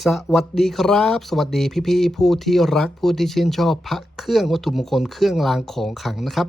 สวัสดีครับ สวัสดีพี่ๆผู้ที่รักผู้ที่ชื่นชอบพระเครื่องวัตถุมงคลเครื่องรางของขลังนะครับ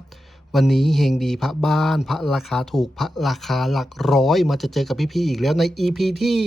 วันนี้เฮงดีพระบ้าน พระราคาถูกพระราคาหลักร้อยมาจะเจอกับพี่ๆอีกแล้วใน EP ที่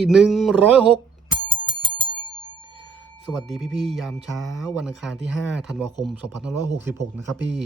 106 สวัสดีพี่ๆยามเช้าวันอังคารที่ 5 ธันวาคม 2566 นะครับพี่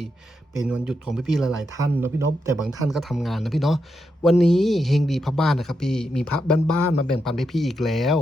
เป็นวันหยุดของพี่ๆหลายๆท่านนะพี่นาะแต่บางท่านก็ทำงานนะพี่เนาะวันนี้เฮงดีพระบ้านนะครับพี่มีพระบ้านๆมาแบ่งปันพี่ๆอีกแล้ว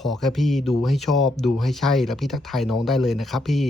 ขอแค่พี่ดูให้ชอบดูให้ใช่แล้วพี่ทักทายน้องได้เลยนะครับพี่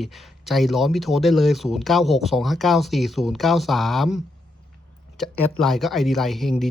ใจร้อนพี่โทรได้เลย 0962594093 จะแอดไลน์ก็ ID ไลน์เฮงดี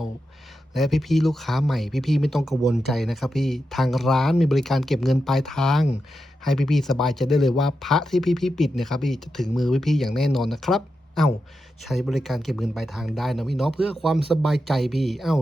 789และพี่ๆลูกค้าใหม่พี่ๆไม่ต้องกังวลใจนะครับพี่ทางร้านมีบริการเก็บเงินปลายทาง ให้พี่ๆสบายใจได้เลยว่าพระที่พี่ๆปิดเนี่ยครับพี่จะถึงมือพี่ๆอย่างแน่นอนนะครับเอ้าใช้บริการเก็บเงินปลายทางได้นะพี่เนาะเพื่อความสบายใจพี่เอ้า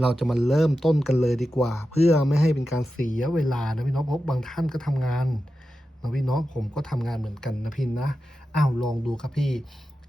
เราจะมาเริ่มต้นกันเลยดีกว่า เพื่อไม่ให้เป็นการเสียเวลานะพี่น้องเพราะบางท่านก็ทำงานนะพี่น้องผมก็ทำงานเหมือนกันนะพี่นะอ้าวลองดูครับพี่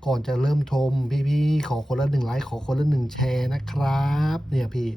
ก่อนจะเริ่มชมพี่ๆขอคนละหนึ่งไลค์ขอคนละหนึ่งแชร์นะครับ เนี่ยพี่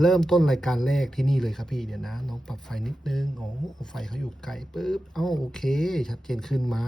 เริ่มต้นรายการแรกที่นี่เลยครับพี่เดี๋ยวนะน้องปรับไฟนิดนึงโอ้ไฟเขาอยู่ไกลปุ๊บเอ้าโอเค ชัดเจนขึ้นมา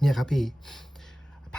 เนี่ยครับพี่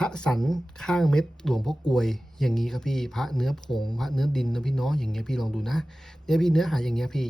พระสันข้างเม็ดหลวงพ่อกลวยอย่างนี้ครับพี่พระเนื้อผงพระเนื้อดินนะพี่เน้องอย่างเงี้ยพี่ลองดูนะเนี่ยพี่เนื้อหาอย่างเงี้ยพี่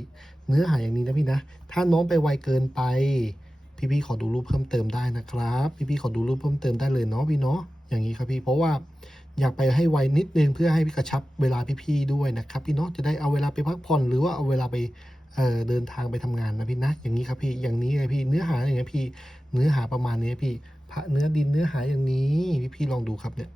เนื้อหาอย่างนี้นะพี่นะถ้าน้องไปไวเกินไป พี่พี่ขอดูรูปเพิ่มเติมได้นะครับ พี่พี่ขอดูรูปเพิ่มเติมได้เลยเนาะพี่เนาะอย่างนี้ครับพี่เพราะว่าอยากไปให้ไวนิดนึงเพื่อให้พี่กระชับเวลาพี่ๆด้วยนะครับ พี่เนาะจะได้เอาเวลาไปพักผ่อนหรือว่าเอาเวลาไปเเดินทางไปทำงานนะพี่นะอย่างนี้ครับพี่อย่างนี้เลยพี่เนื้อหาอย่างเงี้ยพี่ เนื้อหาประมาณนี้พี่ พระเนื้อดินเนื้อหาอย่างนี้ พี่พี่ลองดูครับเนี่ย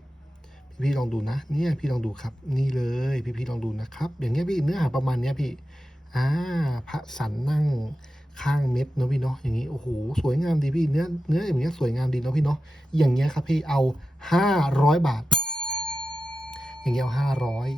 พี่พี่ลองดูนะ เนี่ยพี่ลองดูครับ นี่เลย พี่พี่ลองดูนะครับ อย่างเงี้ยพี่เนื้อหาประมาณเนี้ยพี่อ่าพระสันนั่งข้างเม็ดเนาะพี่เนาะอย่างนี้โอ้โหสวยงามดีพี่เนื้อเนื้ออย่างเงี้ยสวยงามดีเนาะพี่เนาะอย่างเงี้ยครับพี่เอาห้าร้อยบาท อย่างเงี้ยห้าร้อย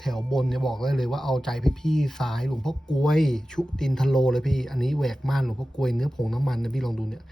แถวบนเนี่ยบอกได้เลยว่าเอาใจพี่พี่ๆสายหลวงพ่อกลวย ชุกตินทโลเลยพี่ อันนี้แหวกม่านหลวงพ่อกลวยเนื้อผงน้ำมันนะพี่ลองดูเนี่ย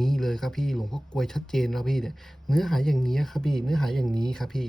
นี่เลยครับพี่หลวงพ่อกลวยชัดเจนแล้วพี่เนี่ยเนื้อหาอย่างนี้ครับพี่เนื้อหาอย่างนี้ครับพี่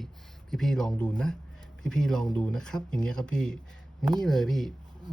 พี่พี่ๆลองดูนะ พี่พี่ๆลองดูนะครับ อย่างเงี้ยครับพี่ นี่เลยพี่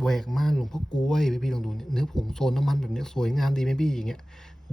แหวกม่านหลวงพ่อกลวยพี่พี่ๆลองดูเนี่ยเนื้อผงโซนน้ำมันแบบนี้สวยงามดีไหมพี่อย่างเงี้ย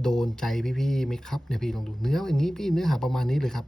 โดนใจพี่พี่ๆไหมครับเนี่ยพี่ลองดูเนื้ออย่างนี้พี่เนื้อหาประมาณนี้เลยครับ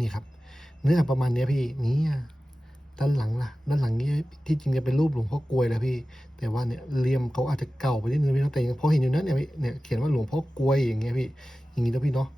นี่ครับ เนื้อหาประมาณนี้พี่นี่ ด้านหลังล่ะ ด้านหลังนี้ที่จริงจะเป็นรูปหลวงพ่อกลวยแล้วพี่ แต่ว่าเนี่ยเลี่ยมเขาอาจจะเก่าไปนิดนึงพี่นะแต่ยังพอเห็นอยู่นะเนี่ยพี่เนี่ยเขียนว่าหลวงพ่อกลวยอย่างเงี้ยพี่ อย่างนี้นะพี่เนาะ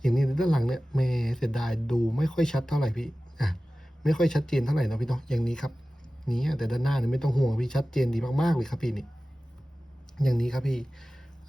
อย่างนี้ด้านหลังเนี่ยแม่เสียดายดูไม่ค่อยชัดเท่าไหร่พี่ อะ ไม่ค่อยชัดเจนเท่าไหร่นะพี่เนาะ อย่างนี้ครับ นี้แต่ด้านหน้าเนี่ยไม่ต้องห่วงพี่ชัดเจนดีมากๆเลยครับพี่นี่ อย่างนี้ครับพี่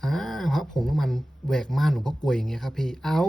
อ่าพระผงน้ำมันแหวกม่านหลวงพ่อกลวยอย่างเงี้ยครับพี่ เอา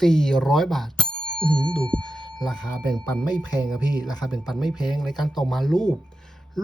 สี่ร้อยบาท อืดู ราคาแบ่งปันไม่แพงอะพี่ ราคาแบ่งปันไม่แพงรายการต่อมารูป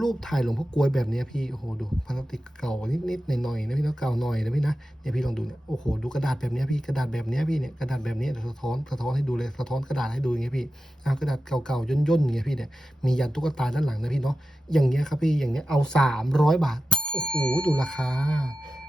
รูปถ่ายหลวงพ่อกลวยแบบนี้พี่ โอ้โห ดูพลาสติกเก่านิดๆหน่อยๆนะพี่นะเก่าหน่อยนะพี่นะ เนี่ยพี่ลองดูเนี่ย โอ้โห ดูกระดาษแบบนี้พี่ กระดาษแบบนี้พี่เนี่ย กระดาษแบบนี้สะท้อน สะท้อนให้ดูเลย สะท้อนกระดาษให้ดูอย่างเงี้ยพี่เอากระดาษเก่าๆย่นๆอย่างเงี้ยพี่เนี่ย มียันตุ๊กตาด้านหลังนะพี่เนาะ อย่างเงี้ยครับพี่ อย่างเงี้ยเอาสามร้อยบาท โอ้โห ดูราคา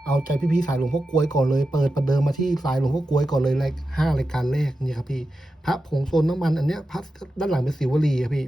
เอาใจพี่ๆสายหลวงพ่อกลวยก่อนเลย เปิดประเดิมมาที่สายหลวงพ่อกลวยก่อนเลยรายห้ารายการแรกนี่ครับพี่ พระผงโซนน้ำมันอันเนี้ยพระด้านหลังเป็นสิวลีครับพี่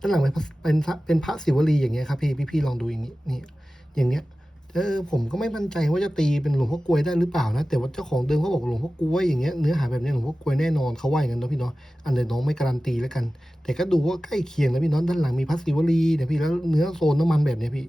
ด้านหลังเป็นพระเป็นพระเป็นพระศิวลีอย่างเงี้ยครับพี่พี่ๆลองดูอย่างนี้นี่อย่างเนี้ยเออผมก็ไม่มั่นใจว่าจะตีเป็นหลวงพ่อกลวยได้หรือเปล่านะแต่ว่าเจ้าของเดิมเขาบอกหลวงพ่อกลวยอย่างเงี้ยเนื้อหาแบบนี้หลวงพ่อกลวยแน่นอนเขาว่าอย่างนั้นนะพี่เนาะอันเดี๋ยวน้องไม่การันตีแล้วกัน แต่ก็ดูว่าใกล้เคียงนะพี่เนาะด้านหลังมีพระศิวลีเนี่ยพี่แล้วเนื้อโซนน้ำมันแบบเนี้ยพี่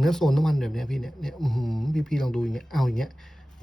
เนื้อโซนน้ำมันแบบเนี้ยพี่เนี่ยเนี่ยอื้อหือพี่พี่ลองดูอย่างเงี้ยเอาอย่างเงี้ย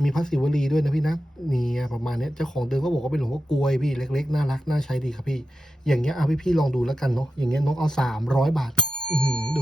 มีพระศิวลีด้วยนะพี่นะเนี่ยประมาณเนี้ยเจ้าของเดิมก็บอกว่าเป็นหลวงพ่อกลวยพี่เล็กๆน่ารักน่าใช้ดีครับพี่ อย่างเงี้ยเอาพี่พี่ลองดูแล้วกันเนาะอย่างเงี้ยนกเอาสามร้อยบาท อืดู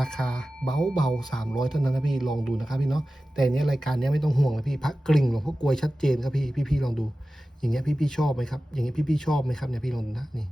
ราคาเบาเบาสามร้อยเท่านั้นนะพี่ลองดูนะครับพี่เนาะแต่เนี้ยรายการเนี้ยไม่ต้องห่วงนะพี่พระกริ่งหลวงพ่อกลวยชัดเจนครับพี่พี่พี่ลองดู อย่างเงี้ยพี่พี่ชอบไหมครับอย่างเงี้ยพี่พี่ชอบไหมครับเนี่ยพี่ลองดูนะนี่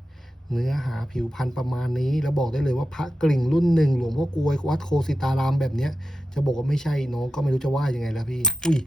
เนื้อหาผิวพันธุ์ประมาณนี้ แล้วบอกได้เลยว่าพระกริ่งรุ่นหนึ่งหลวงพ่อกวยวัดโคสิตารามแบบเนี้ย จะบอกว่าไม่ใช่น้องก็ไม่รู้จะว่ายังไงแล้วพี่ อุ้ย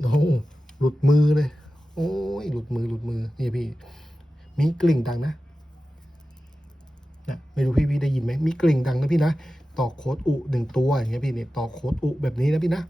โอ้โหหลุดมือเลย โอ้ยหลุดมือหลุดมือนี่พี่ มีกลิ่งดังนะนะไม่รู้พี่พี่ได้ยินไหมมีกลิ่งดังนะพี่นะต่อโคดอุหนึ่งตัวอย่างเงี้ยพี่เนี่ยต่อโคดอุแบบนี้นะพี่นะ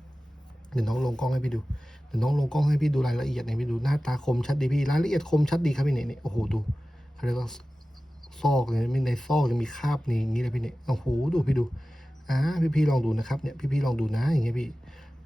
เดี๋ยวน้องลงกล้องให้พี่ดูเดี๋ยวน้องลงกล้องให้พี่ดูรายละเอียดเนี่ยพี่ดูหน้าตาคมชัดดีพี่รายละเอียดคมชัดดีครับพี่เนี่ยเนี่ยโอ้โหดูเขาเรียกว่า ซอกเลยม่ในซอกยังมีคราบนี่อย่างนี้เลยพี่เนี่ยโอ้โหดูพี่ดูอ่าพี่ๆลองดูนะครับเนี่ยพี่ๆลองดูนะอย่างเงี้ยพี่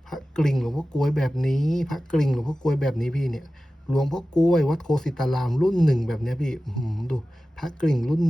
พระกริ่งหลวงพ่อกลวยแบบนี้ พระกริ่งหลวงพ่อกลวยแบบนี้พี่เนี่ยหลวงพ่อกลวยวัดโคสิตารามรุ่นหนึ่งแบบเนี้ยพี่หือดูพระกริ่งรุ่น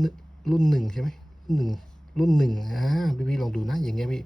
รุ่นหนึ่งใช่ไหมรุ่นหนึ่งรุ่นหนึ่งอ่าพี่พี่ๆลองดูนะ อย่างเงี้ยพี่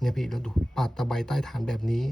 เนี่ยพี่เราดูปาดตะไบใต้ฐานแบบนี้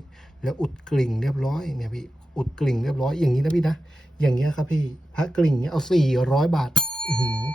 แล้วอุดกริ่งเรียบร้อยเนี่ยพี่อุดกริ่งเรียบร้อยอย่างนี้นะพี่นะอย่างเงี้ยครับพี่พระกริ่งเนี้ยเอาสี่ร้อยบาท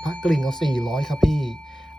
พระกริ่งเอาสี่ร้อยครับพี่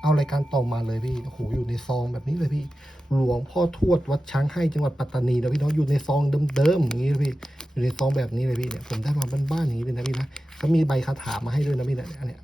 เอารายการต่อมาเลยพี่ โอ้โห อยู่ในซองแบบนี้เลยพี่ หลวงพ่อทวดวัดช้างให้จังหวัดปัตตานีนะพี่เน้องอยู่ในซองเดิมๆอย่างนี้นะพี่ อยู่ในซองแบบนี้เลยพี่เนี่ย ผมได้มาบ้านๆอย่างนี้เลยนะพี่นะเขามีใบคาถามาให้ด้วยนะพี่เนี่ยอันเนี้ย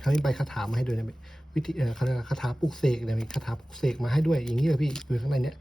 เขามีใบคาถามาให้ด้วยนะพี่วิธีเอ่อคาถาคาถาปลุกเสกเนี่ยมีคาถาปลุกเสกมาให้ด้วยอย่างนี้เลยพี่อยู่ข้างในเนี้ย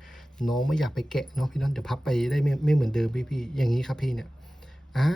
น้องไม่อยากไปแกะเนาะพี่น้องเดี๋ยวพับไปได้ไม่ไม่เหมือนเดิมพี่พี่อย่างนี้ครับพี่เนี่ยอ่า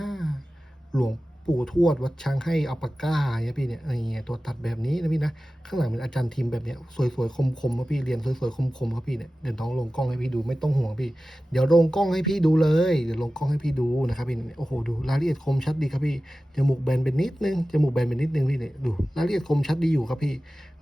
หลวง ปู่ทวดวัดช้างให้อัปปาก้าเนี่ยพี่เนี่ยอะไรเงี้ยตัวตัดแบบนี้นะพี่นะข้างหลังเป็นอาจารย์ทีมแบบเนี้ยสวยๆคมๆครับพี่เรียนสวยๆคมๆครับพี่เนี่ยเดี๋ยวน้องลงกล้องให้พี่ดูไม่ต้องห่วงพี่ เดี๋ยวลงกล้องให้พี่ดูเลยเดี๋ยวลงกล้องให้พี่ดูนะครับพี่เนี่ยโอ้โหดูรายละเอียดคมชัดดีครับพี่จมูกแบนเป็นนิดนึงจมูกแบนเป็นนิดนึงพี่เนี่ยดูรายละเอียดคมชัดดีอยู่ครับพี่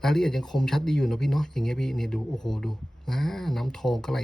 รายละเอียดยังคมชัดดีอยู่นะพี่เนาะอย่างเงี้ยพี่เนี่ยดูโอ้โหดูอ่าน้ำทองกระไหล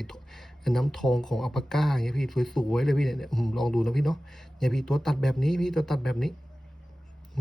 น้ำทองของอัปปาก้าอย่างเงี้ยพี่สวยๆเลยพี่เนี่ยลองดูนะพี่เนาะเนี่ยพี่ตัวตัดแบบนี้พี่ตัวตัดแบบนี้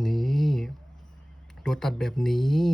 นี่ตัวตัดแบบนี้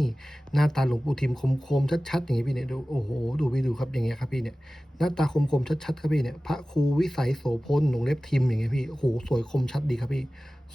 หน้าตาหลวงปู่ทิมคมๆชัดๆอย่างนี้พี่เนี่ยดูโอ้โหดูพี่ดูครับอย่างเงี้ยครับพี่เนี่ย หน้าตาคมๆชัดๆครับพี่เนี่ยพระครูวิสัยโสพลหลวงเล็บทิมอย่างเงี้ยพี่โอ้โหสวยคมชัดดีครับพี่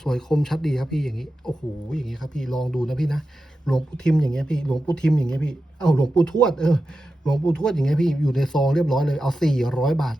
สวยคมชัดดีครับพี่อย่างนี้โอ้โหอย่างนี้ครับพี่ลองดูนะพี่นะหลวงปู่ทิมอย่างเงี้ยพี่หลวงปู่ทิมอย่างเงี้ยพี่เอ้าหลวงปู่ทวดเออหลวงปู่ทวดอย่างเงี้ยพี่อยู่ในซองเรียบร้อยเลยเอาสี่ร้อยบาท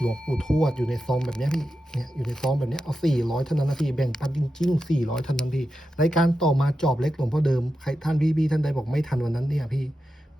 หลวงปู่ทวดอยู่ในซองแบบเนี้ยพี่เนี่ยอยู่ในซองแบบเนี้ยเอาสี่ร้อยเท่านั้นนะพี่แบ่งปันจริงๆสี่ร้อยเท่านั้นพี่รายการต่อมาจอบเล็กหลวงพ่อเดิมใครท่านพี่พี่ท่านใดบอกไม่ทันวันนั้นเนี่ยพี่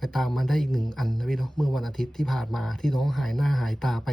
ไปตามมาได้อีกหนึ่งอันนะพี่เนาะเมื่อวันอาทิตย์ที่ผ่านมาที่น้องหายหน้าหายตาไป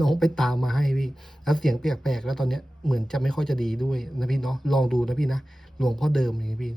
น้องไปตามมาให้พี่แล้วเสียงแปลกๆแล้วตอนเนี้ยเหมือนจะไม่ค่อยจะดีด้วยนะพี่เนาะลองดูนะพี่นะหลวงพ่อเดิมอย่างเงี้ยพี่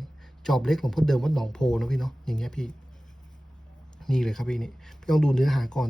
จอบเล็กหลวงพ่อเดิมวัดหนองโพนะพี่เนาะอย่างเงี้ยพี่ นี่เลยครับพี่นี่พี่ต้องดูเนื้อหาก่อน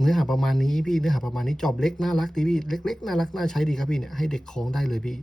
เนื้อหาประมาณนี้พี่เนื้อหาประมาณนี้จอบเล็กน่ารักดีพี่เล็กๆน่ารักน่าใช้ดีครับพี่เนี่ยให้เด็กคล้องได้เลยพี่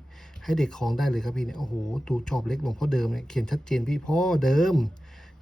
ให้เด็กคล้องได้เลยครับพี่เนี่ยโอ้โหดูจอบเล็กหลวงพ่อเดิมเนี่ยเขียนชัดเจนพี่พ่อเดิม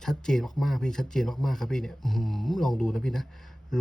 ชัดเจนมากๆพี่ชัดเจนมากๆครับพี่เนี่ยลองดูนะพี่นะ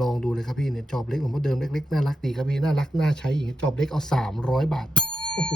ลองดูเลยครับพี่เนี่ยจอบเล็กหลวงพ่อเดิมเล็กๆน่ารักดีครับพี่น่ารักน่าใช้อย่างเงี้ยจอบเล็กเอาสามร้อยบาทโอ้โห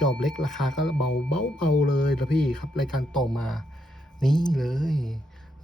จอบเล็กราคาก็เบาเบาเบาๆเลยนะพี่ครับรายการต่อมา นี่เลย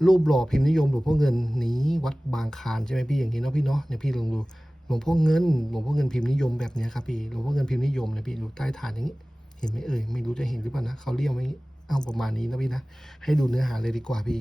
รูปหล่อพิมพ์นิยมหลวงพ่อเงินนี้วัดบางคานใช่ไหมพี่อย่างนี้เนาะพี่เนาะเนี่ยพี่ลองดูหลวงพ่อเงินหลวงพ่อเงินพิมพ์นิยมแบบนี้ครับพี่หลวงพ่อเงินพิมพ์นิยมเนี่ยพี่ดูใต้ฐานอย่างนี้ เห็นไหมเอ่ยไม่รู้จะเห็นหรือเปล่านะเขาเรียกไว้อย่างนี้ เอาประมาณนี้นะพี่นะ ให้ดูเนื้อหาเลยดีกว่าพี่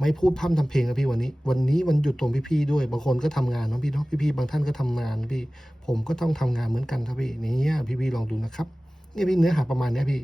ไม่พูดพร่ำทำเพลงนะพี่วันนี้ วันนี้วันหยุดตรงพี่ๆด้วย บางคนก็ทำงานเนาะพี่เนาะพี่ๆบางท่านก็ทำงานพี่ ผมก็ต้องทำงานเหมือนกันครับพี่เนี่ยพี่ๆลองดูนะครับเนี่ยพี่เนื้อหาประมาณเนี้ยพี่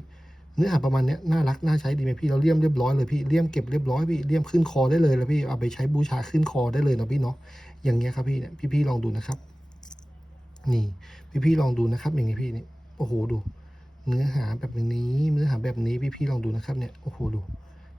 เนื้อหาประมาณเนี้ยน่ารักน่าใช้ดีไหมพี่เราเลี่ยมเรียบร้อยเลยพี่เลี่ยมเก็บเรียบร้อยพี่เลี่ยมขึ้นคอได้เลยแล้วพี่เอาไปใช้บูชาขึ้นคอได้เลยนะพี่เนาะอย่างเงี้ยครับพี่เนี่ยพี่ๆลองดูนะครับ นี่พี่ๆลองดูนะครับอย่างนี้พี่เนี่ยโอ้โหดู เนื้อหาแบบนี้เนื้อหาแบบนี้พี่ๆลองดูนะครับเนี่ยโอ้โหดู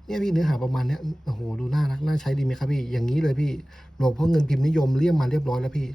เนี่ยพี่เนื้อหาประมาณเนี้ยโอ้โหดูน่ารักน่าใช้ดีไหมครับพี่อย่างนี้เลยพี่หลวงพ่อเงินพิมพ์นิยมเลี่ยมมาเรียบร้อยแล้วพี่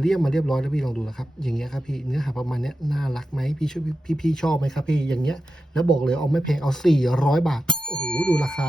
เรียกมาเรียบร้อยแล้วพี่ลองดูนะครับ อย่างเงี้ยครับพี่เนื้อหาประมาณเนี้ยน่ารักไหมพี่ช่วยพี่พี่ชอบไหมครับพี่อย่างเงี้ยแล้วบอกเลยเอาไม่แพงเอาสี่ร้อยบาทโอ้โหดูราคา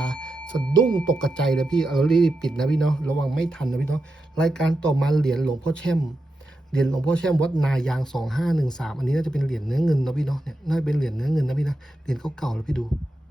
สะดุ้งตกกระจายเลยพี่เออรีบปิดนะพี่เนาะระวังไม่ทันนะพี่เนาะรายการต่อมาเหรียญหลวงพ่อแช่ม เหรียญหลวงพ่อแช่มวัดนายางสองห้าหนึ่งสามอันนี้น่าจะเป็นเหรียญเนื้อเงินนะพี่เนาะเนี่ยน่าจะเป็นเหรียญเนื้อเงินนะพี่นะเหรียญเก่าๆแล้วพี่ดู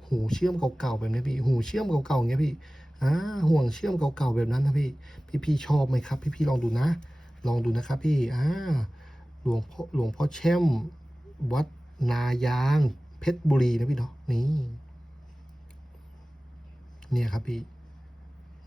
หูเชื่อมเก่าๆแบบนี้พี่ หูเชื่อมเก่าๆอย่างเงี้ยพี่อ่าห่วงเชื่อมเก่าๆแบบนั้นนะพี่ พี่ๆชอบไหมครับ พี่ๆลองดูนะ ลองดูนะครับพี่อ่าหลวงพ่อหลวงพ่อแช่มวัดนายางเพชรบุรีนะพี่เนาะนี่เนี่ยครับพี่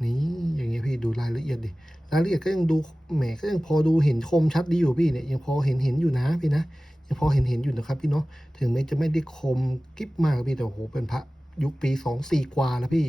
นี่อย่างเงี้ยพี่ดูรายละเอียดดิรายละเอียดก็ยังดูแหมก็ยังพอดูเห็นคมชัดดีอยู่พี่เนี่ยยังพอเห็นเห็นอยู่นะพี่นะยังพอเห็นเห็นอยู่นะครับพี่เนาะถึงแม้จะไม่ได้คมกิ๊บมากพี่แต่โหเป็นพระยุคปีสองสี่กว่าแล้วพี่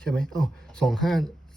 ใช่ไหมอ๋อสองห้า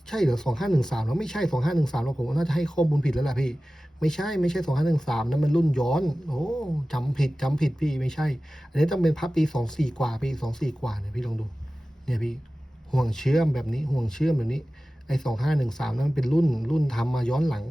ใช่เหรอสองห้าหนึ่งสามแล้วไม่ใช่สองห้าหนึ่งสามแล้วผมน่าจะให้ข้อมูลผิดแล้วล่ะพี่ ไม่ใช่ไม่ใช่สองห้าหนึ่งสามนั้นมันรุ่นย้อน โอ้จำผิดจำผิดพี่ไม่ใช่ อันนี้ต้องเป็นพับปีสองสี่กว่าพี่สองสี่กว่าเนี่ยพี่ลองดู เนี่ยพี่ ห่วงเชื่อมแบบนี้ห่วงเชื่อมแบบนี้ไอ้สองห้าหนึ่งสามนั้นเป็นรุ่นรุ่นทำมาย้อนหลัง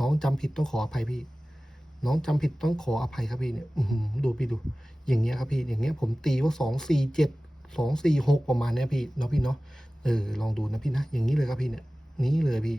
น้องจำผิดต้องขออภัยพี่ น้องจำผิดต้องขออภัยครับพี่เนี่ยอืดูพี่ดู อย่างเงี้ยครับพี่ อย่างเงี้ยผมตีว่าสองสี่เจ็ดสองสี่หกประมาณเนี้ยพี่เนาะพี่เนาะเออลองดูนะพี่นะอย่างนี้เลยครับพี่เนี่ย นี้เลยพี่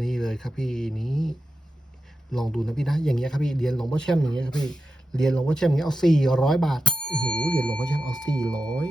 นี่เลยครับพี่นี้ ลองดูนะพี่นะอย่างเงี้ยครับพี่เรียนหลวงพ่อแช่มอย่างเงี้ยครับพี่เรียนหลวงพ่อแช่มอย่างเงี้ยเอาสี่ร้อยบาท โอ้โหเรียนหลวงพ่อแช่มเอาสี่ร้อย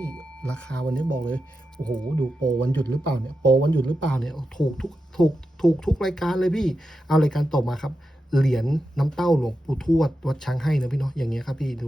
ราคาวันนี้บอกเลย โอ้โห ดูโปรวันหยุดหรือเปล่าเนี่ย โปรวันหยุดหรือเปล่าเนี่ย ถูกทุก ถูก ถูกทุกรายการเลยพี่ เอารายการต่อมาครับ เหรียญน้ำเต้าหลวงปู่ทวดวัดช้างให้นะพี่เนาะ อย่างเงี้ยครับพี่ ดู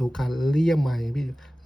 ดูการเลี่ยมมาอย่างพี่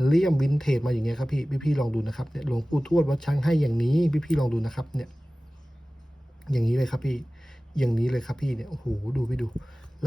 เลี่ยมวินเทจมาอย่างเงี้ยครับพี่ พี่พี่ลองดูนะครับ เนี่ย หลวงปู่ทวดวัดช้างให้อย่างนี้ พี่พี่ลองดูนะครับ เนี่ย อย่างนี้เลยครับพี่ อย่างนี้เลยครับพี่ เนี่ย โอ้โห ดูพี่ดู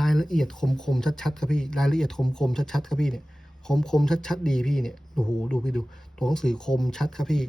รายละเอียดคมคมๆชัดๆครับพี่ รายละเอียดคมคมๆชัดๆครับพี่เนี่ย คมคมๆชัดๆดีพี่เนี่ยโอ้โหดูพี่ดู ตัวหนังสือคมชัดครับพี่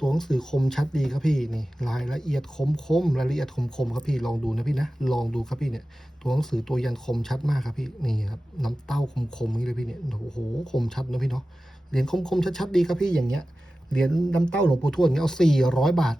ตัวหนังสือคมชัดดีครับพี่นี่รายละเอียดคมคมๆรายละเอียดคมคมๆครับพี่ลองดูนะพี่นะลองดูครับพี่เนี่ย ตัวหนังสือตัวยันคมชัดมากครับพี่นี่ครับน้ำเต้าคมคมๆนี่เลยพี่เนี่ยโอ้โหคมชัดนะพี่เนาะเหรียญคมคมๆชัดๆดีครับพี่อย่างเงี้ยเหรียญน้ำเต้าหลวงปู่ทวดเงี้ยเอาสี่ร้อยบาท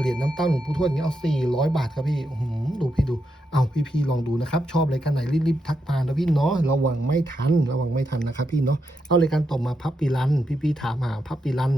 เหรียญน้ำเต้าหลวงปู่ทวดเงี้ยเอาสี่ร้อยบาทครับพี่อื้อหือดูพี่ดู เอาพี่พี่ๆลองดูนะครับ ชอบรายการไหนรีบๆทักมานะพี่เนาะระวังไม่ทัน ระวังไม่ทันนะครับพี่เนาะเอารายการต่อมาพับปีรัน พี่พี่ๆถามหาพับปีรัน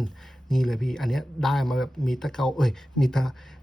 นี่เลยพี่ อันเนี้ยได้มาแบบมีตะเกาเอ้ยมีตะ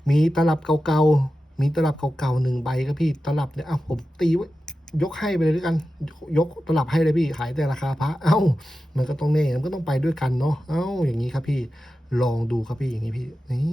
มีตลับเก่าๆมีตลับเก่าๆหนึ่งใบครับพี่ตลับเนี่ยเอาผมตีไว้ยกให้ไปเลยด้วยกัน ยกตลับให้เลยพี่ขายแต่ราคาพระ เอ้า มันก็ต้องเน่มันก็ต้องไปด้วยกันเนาะเอ้าอย่างนี้ครับพี่ ลองดูครับพี่อย่างนี้พี่นี่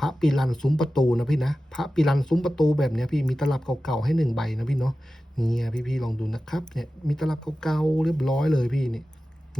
พระปีรันซุ้มประตูนะพี่นะพระปีรันซุ้มประตูแบบเนี้ยพี่มีตลับเก่าๆให้หนึ่งใบนะพี่เนาะนี่พี่พี่ๆลองดูนะครับเนี่ยมีตลับเก่าๆเรียบร้อยเลยพี่นี่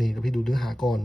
นี่แล้วพี่ดูเนื้อหาก่อน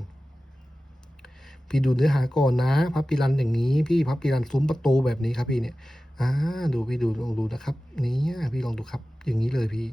พี่ดูเนื้อหาก่อนนะพระปีรันอย่างนี้ พี่พระปีรันซุ้มประตูแบบนี้ครับพี่เนี่ยอ่าดูพี่ดูลองดูนะครับนี่พี่ลองดูครับ อย่างนี้เลยพี่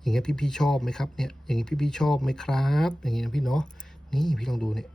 อย่างเงี้ยพี่พี่ๆชอบไหมครับเนี่ยอย่างงี้พี่พี่ๆชอบไหมครับ อย่างงี้นะพี่เนาะนี่พี่ลองดูเนี่ย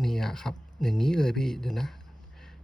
เนี่ยครับ อย่างนี้เลยพี่เดี๋ยวนะ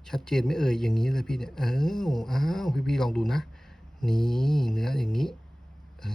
ชัดเจนไหม่เอ่ยอย่างนี้เลยพี่เนี่ยเอ้าวอ้าวพี่พี่ๆลองดูนะ นี่เนื้ออย่างนี้เอ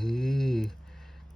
อ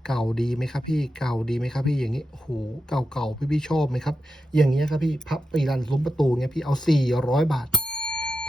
เก่าดีไหมครับพี่เก่าดีไหมครับพี่อย่างนี้โหเก่าเก่าพี่พี่ๆชอบไหมครับ อย่างเงี้ยครับพี่พับปีรันซุ้มประตูเงี้ยพี่เอาสี่ร้อยบาท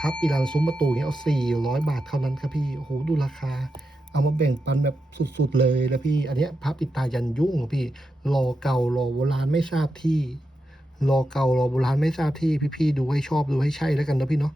พับปีรันซุ้มประตูเงี้ยเอาสี่ร้อยบาทเท่านั้นครับพี่โหดูราคาเอามาแบ่งปันแบบสุดๆเลยแล้วพี่ อันเนี้ยพับปิดตายันยุ่งพี่รอเก่ารอโบราณไม่ทราบที่ รอเก่ารอโบราณไม่ทราบที่พี่ๆดูให้ชอบดูให้ใช่แล้วกันนะพี่เนาะ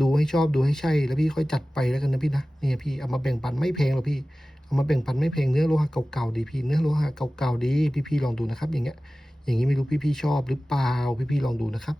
ดูให้ชอบดูให้ใช่ แล้วพี่ค่อยจัดไปแล้วกันนะพี่นะเนี่ยพี่เอามาแบ่งปันไม่แพงหรอกพี่เอามาแบ่งปันไม่แพงเนื้อโลหะเก่าๆดีพี่เนื้อโลหะเก่าๆดีพี่ๆลองดูนะครับ อย่างเงี้ย อย่างนี้ไม่รู้พี่ๆชอบหรือเปล่าพี่ๆลองดูนะครับ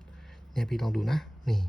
เนี่ยพี่ลองดูนะนี่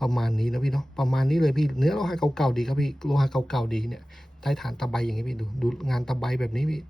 ประมาณนี้นะพี่เนาะประมาณนี้เลยพี่เนื้อโลหะเก่าๆดีครับพี่โลหะเก่าๆดีเนี่ยใต้ฐานตะไบอย่างนี้พี่ดูดูงานตะไบแบบนี้พี่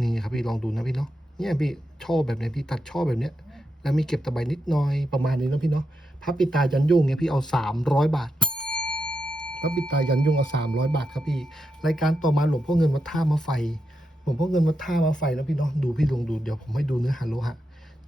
นี่ครับพี่ลองดูนะพี่เนาะ เนี่ยพี่ชอบแบบไหนพี่ตัดชอบแบบเนี้ย แล้วมีเก็บตะไบนิดหน่อยประมาณนี้นะพี่เนาะพระปิตายันยุ่งเนี่ยพี่เอาสามร้อยบาทพระปิตายันยุ่งเอาสามร้อยบาทครับพี่ รายการต่อมาหลวงพ่อเงินวัดท่ามาไฟหลวงพ่อเงินวัดท่ามาไฟแล้วพี่เนาะดูพี่ลองดูเดี๋ยวผมให้ดูเนื้อหาโลหะ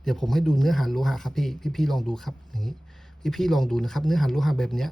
เดี๋ยวผมให้ดูเนื้อหาโลหะครับพี่พี่พี่ลองดูครับอย่างนี้พี่พี่ลองดูนะครับ เนื้อหาโลหะแบบเนี้ย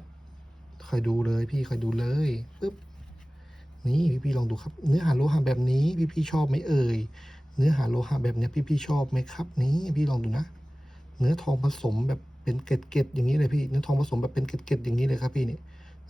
คอยดูเลยพี่คอยดูเลยปึ๊บนี่พี่พี่ลองดูครับ เนื้อหาโลหะแบบนี้พี่พี่ชอบไหมเอ่ย เนื้อหาโลหะแบบเนี้ยพี่พี่ๆชอบไหมครับ นี่พี่ลองดูนะ เนื้อทองผสมแบบเป็นเกล็ดๆอย่างนี้เลยพี่เนื้อทองผสมแบบเป็นเกล็ดๆอย่างนี้เลยครับพี่นี่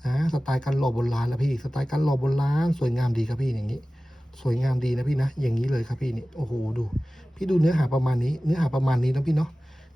อ่าสไตล์การหล่อโบราณนะพี่สไตล์การหล่อโบราณสวยงามดีครับพี่อย่างนี้ สวยงามดีนะพี่นะ อย่างนี้เลยครับพี่นี่โอ้โหดู พี่ดูเนื้อหาประมาณนี้ เนื้อหาประมาณนี้นะพี่เนาะ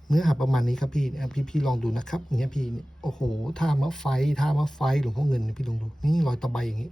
เนื้อหาประมาณนี้ครับพี่เนี่ยพี่พี่ลองดูนะครับอย่างเงี้ยพี่โอ้โหท่ามะไฟท่ามะไฟหลวงพ่อเงินนี่พี่ลองดูนี่รอยตะไบอย่างนี้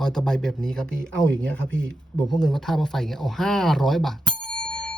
รอยตะไบแบบนี้ครับพี่ เอ้าอย่างเงี้ยครับพี่หลวงพ่อเงินวัดท่ามาไฟอย่างเงี้ยเอาห้าร้อยบาท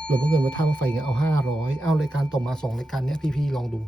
หลวงพ่อเงินวัดท่ามาไฟอย่างเงี้ยเอาห้าร้อยเอารายการต่อมาสองรายการเนี้ยพี่ๆลองดู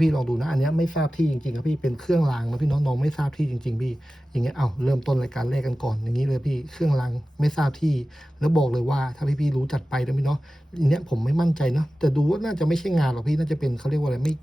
พี่ๆลองดูนะอันเนี้ยไม่ทราบที่จริงๆครับพี่เป็นเครื่องรางนะพี่น้องน้องไม่ทราบที่จริง ๆ พี่ อย่างเงี้ยเอาเริ่มต้นรายการแรกกันก่อนอย่างนี้เลยพี่เครื่องรางไม่ทราบที่ แล้วบอกเลยว่าถ้าพี่ๆรู้จัดไปนะพี่เนาะอันเนี้ยผมไม่มั่นใจเนาะแต่ดูว่าน่าจะไม่ใช่งานหรอกพี่น่าจะเป็นเขาเรียกว่าอะไรไม่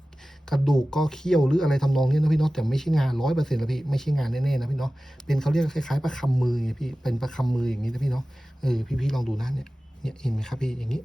กระดูกก็เคี้ยวหรืออะไรทำนองนี้นะพี่เนาะแต่ไม่ใช่งานร้อยเปอร์เซ็นต์ละพี่ไม่ใช่งานแน่ๆนะพี่เนาะเป็นเขาเรียกคล้ายๆประคำมือไงพี่เป็นประคำมืออย่างนี้นะพี่เนาะเออพี่ๆลองดูนะเนี่ยเนี่ยเห็นไหมครับพี่อย่างนี้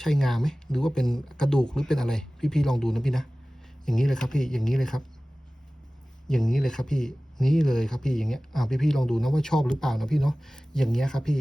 ใช่งาไหมหรือว่าเป็นกระดูกหรือเป็นอะไร พี่ๆลองดูนะพี่นะอย่างนี้เลยครับพี่อย่างนี้เลยครับ อย่างนี้เลยครับพี่นี่เลยครับพี่อย่างเงี้ยอ่าพี่ๆลองดูนะว่าชอบหรือเปล่านะพี่เนาะอย่างเงี้ยครับพี่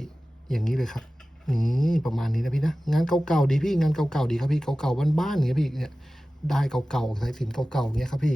อย่างนี้เลยครับนี่ประมาณนี้นะพี่นะงานเก่าๆดีพี่งานเก่าๆดีครับพี่เก่าๆบ้านๆอย่างเงี้ยพี่เนี่ย ได้เก่าๆสายสินเก่าๆเงี้ยครับพี่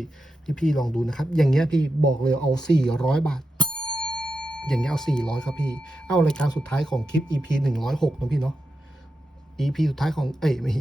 พี่ๆลองดูนะครับ อย่างเงี้ยพี่บอกเลยเอาสี่ร้อยบาท อย่างเงี้ยเอาสี่ร้อยครับพี่ เอารายการสุดท้ายของคลิป EP หนึ่งร้อยหกนะพี่เนาะ EP สุดท้ายของเอ้ยไม่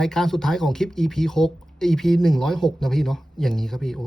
รายการสุดท้ายของคลิป EP หก EP หนึ่งร้อยหกนะพี่เนาะอย่างนี้ครับพี่โอ้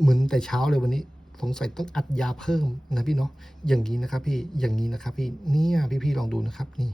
เหมือนแต่เช้าเลยวันนี้สงสัยต้องอัดยาเพิ่มนะพี่เนาะอย่างนี้นะครับพี่อย่างนี้นะครับพี่เนี่ยพี่ๆลองดูนะครับนี่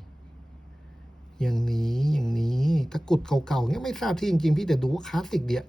อย่างนี้อย่างนี้ตะกรุดเก่าๆเนี้ยไม่ทราบที่จริงๆพี่แต่ดูว่าคลาสสิกเดีย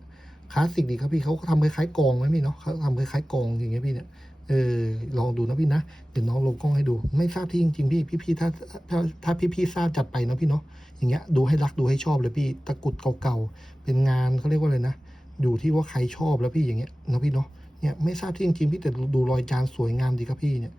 คลาสสิกดีครับพี่เขาก็ทำคล้ายๆกองไหมพี่เนาะเขาทำคล้ายๆกองอย่างเงี้ยพี่เนี่ยเออลองดูนะพี่นะเดี๋ยวน้องลงกล้องให้ดู ไม่ทราบที่จริงๆพี่พี่ๆถ้าถ้าถ้าพี่ๆทราบจัดไปนะพี่เนาะอย่างเงี้ยดูให้รักดูให้ชอบเลยพี่ตะกรุดเก่าๆเป็นงานเขาเรียกว่าอะไรนะอยู่ที่ว่าใครชอบแล้วพี่อย่างเงี้ยนะพี่เนาะเนี่ยไม่ทราบที่จริงๆพี่แต่ดูรอยจานสวยงามดีครับพี่เนี่ย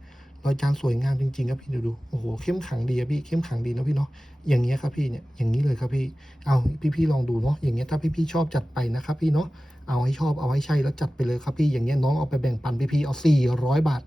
รอยจานสวยงามจริงๆครับพี่ดูดูโอ้โหเข้มขังดีครับพี่เข้มขังดีนะพี่เนาะอย่างเงี้ยครับพี่เนี่ยอย่างนี้เลยครับพี่เอาพี่ๆลองดูเนาะอย่างเงี้ยถ้าพี่ๆชอบจัดไปนะครับพี่เนาะเอาให้ชอบเอาให้ใช่แล้วจัดไปเลยครับพี่อย่างเงี้ยน้องเอาไปแบ่งปันพี่ๆเอาสี่ร้อยบาท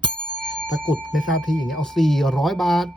ตะกรุดไม่ทราบที่อย่างเงี้ยเอาสี่ร้อยบาท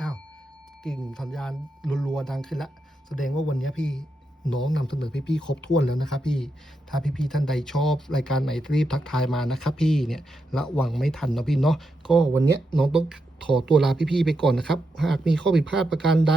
อ้าวกิ่งสัญญาณรัวๆดังขึ้นละแสดงว่าวันเนี้ยพี่ น้องนำเสนอพี่ๆครบถ้วนแล้วนะครับพี่ ถ้าพี่ๆท่านใดชอบรายการไหนรีบทักทายมานะครับพี่เนี่ยระวังไม่ทันเนาะพี่เนาะ ก็วันเนี้ยน้องต้องขอตัวลาพี่ๆไปก่อนนะครับ หากมีข้อผิดพลาดประการใด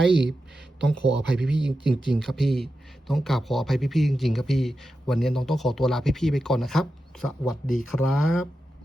ต้องขออภัยพี่ๆจริง ๆ ครับพี่ ต้องกราบขออภัยพี่ๆจริงๆครับพี่ วันนี้น้องต้องขอตัวลาพี่ๆไปก่อนนะครับ สวัสดีครับ